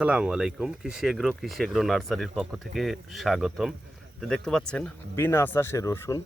আসসালামু আলাইকুম কৃষি এগ্রো কৃষি এগ্রো নার্সারির পক্ষ থেকে স্বাগতম। তো দেখতে পাচ্ছেন বিনা চাষে রসুন।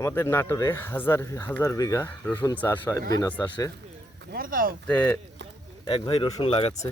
আমাদের নাটোরে হাজার হাজার বিঘা রসুন চাষ হয় বিনা চাষে। তে এক ভাই রসুন লাগাচ্ছে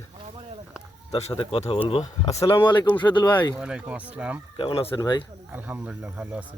তার সাথে কথা বলব। আসসালামু আলাইকুম শহীদুল ভাই। ওয়ালাইকুম আসসালাম। কেমন আছেন ভাই? আলহামদুলিল্লাহ ভালো আছি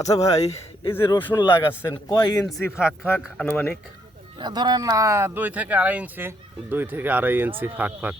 আচ্ছা ভাই এই যে রসুন লাগাচ্ছেন কয় ইঞ্চি ফাঁক ফাঁক আনুমানিক? ধরেন দুই থেকে আড়াই ইঞ্চি। দুই থেকে আড়াই ইঞ্চি ফাঁক ফাঁক।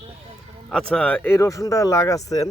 আচ্ছা এই রসুনটা লাগাচ্ছেন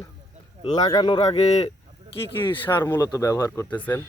লাগানোর আগে কি কি সার মূলত ব্যবহার করতেছেন?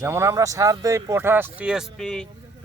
যেমন আমরা সার দেই পটাশ টিএসপি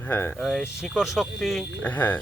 হ্যাঁ। শিকড় শক্তি হ্যাঁ।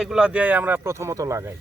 এগুলা দিয়ে আমরা প্রথমত লাগাই।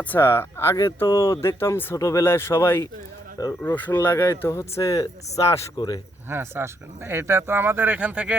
আচ্ছা আগে তো দেখতাম ছোটবেলায় সবাই রসুন লাগাই তো হচ্ছে চাষ করে। হ্যাঁ চাষ করি। এটা তো আমাদের এখান থেকে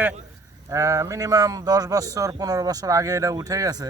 মিনিমাম দশ বছর পনেরো বছর আগে এটা উঠে গেছে।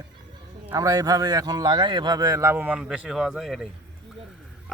আমরা এভাবে এখন লাগাই এভাবে লাভবান বেশি হওয়া যায় এটাই।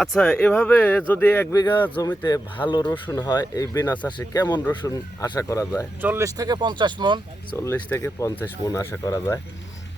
আচ্ছা এভাবে যদি এক বিঘা জমিতে ভালো রসুন হয় এই বিনা চাষে কেমন রসুন আশা করা যায়? চল্লিশ থেকে পঞ্চাশ মন। চল্লিশ থেকে পঞ্চাশ মন আশা করা যায়।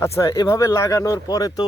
আচ্ছা এভাবে লাগানোর পরে তো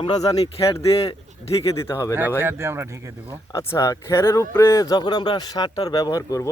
আমরা জানি খ্যার দিয়ে ঢেকে দিতে হবে না হ্যাঁ, ভাই? খেয়ার দিয়ে আমরা ঢেকে দিব। আচ্ছা খ্যারের উপরে যখন আমরা সারটার ব্যবহার করব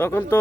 তখন তো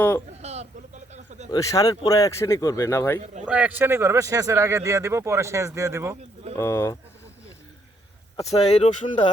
সারের পুরো অ্যাকশনই করবে না ভাই? পুরো অ্যাকশনই করবে সেচের আগে দিয়ে দিব পরে সেচ দিয়ে দিব। ও। আচ্ছা এই রসুনটা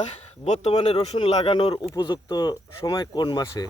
বর্তমানে রসুন লাগানোর উপযুক্ত সময় কোন মাসে?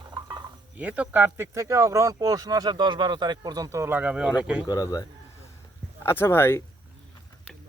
এ তো কার্তিক থেকে অগ্রহণ পৌষ মাসের দশ বারো তারিখ পর্যন্ত লাগাবে অনেকেই। করা যায়। আচ্ছা ভাই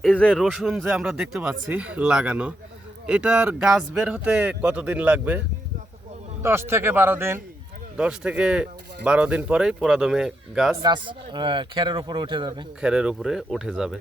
এই যে রসুন যে আমরা দেখতে পাচ্ছি লাগানো এটার গাছ বের হতে কতদিন লাগবে? দশ থেকে বারো দিন। দশ থেকে বারো দিন পরেই পোড়াদমে গাছ গাছ খেরের উপরে উঠে যাবে। খেরের উপরে উঠে যাবে।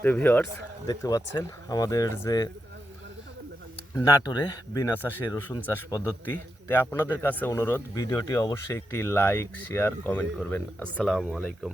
তো ভিওয়ার্স দেখতে পাচ্ছেন আমাদের যে নাটোরে বিনা চাষে রসুন চাষ পদ্ধতি। তো আপনাদের কাছে অনুরোধ ভিডিওটি অবশ্যই একটি লাইক শেয়ার কমেন্ট করবেন। আসসালামু আলাইকুম।